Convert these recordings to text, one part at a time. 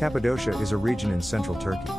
Cappadocia is a region in central Turkey.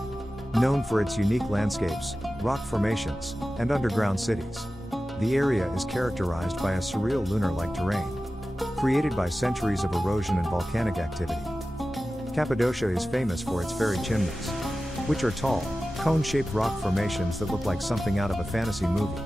Known for its unique landscapes, rock formations, and underground cities. The area is characterized by a surreal lunar like terrain, created by centuries of erosion and volcanic activity. Cappadocia is famous for its fairy chimneys, which are tall, cone shaped rock formations that look like something out of a fantasy movie.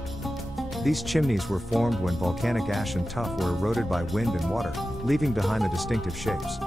These chimneys were formed when volcanic ash and tuff were eroded by wind and water, leaving behind the distinctive shapes.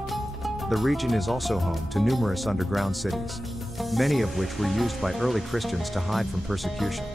The region is also home to numerous underground cities, many of which were used by early Christians to hide from persecution.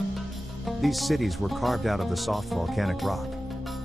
These cities were carved out of the soft volcanic rock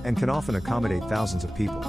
and can often accommodate thousands of people.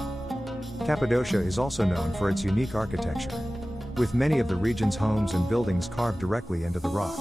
Cappadocia is also known for its unique architecture, with many of the region's homes and buildings carved directly into the rock.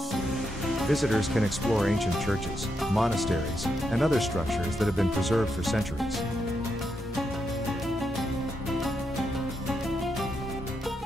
Visitors can explore ancient churches, monasteries, and other structures that have been preserved for centuries.